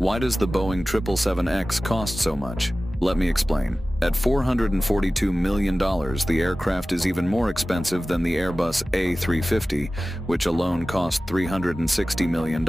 Why does the Boeing 777X cost so much? Let me explain. At $442 million, the aircraft is even more expensive than the Airbus A350, which alone cost $360 million.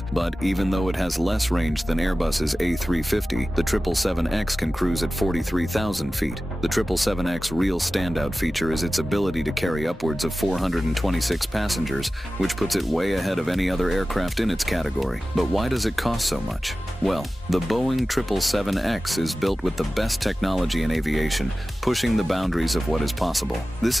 But even though it has less range than Airbus's A350, the 777X can cruise at 43,000 feet. The 777X real standout feature is its ability to carry upwards of 426 passengers, which puts it way ahead of any other aircraft in its category. But why does it cost so much? Well, the Boeing 777X is built with the best technology in aviation, pushing the boundaries of what is possible. This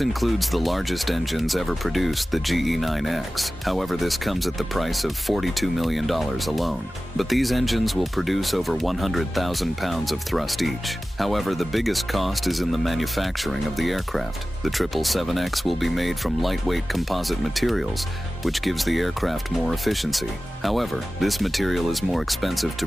includes the largest engines ever produced, the GE9X. However, this comes at the price of $42 million alone. But these engines will produce over 100,000 pounds of thrust each. However, the biggest cost is in the manufacturing of the aircraft. The 777X will be made from lightweight composite materials, which gives the aircraft more efficiency. However, this material is more expensive to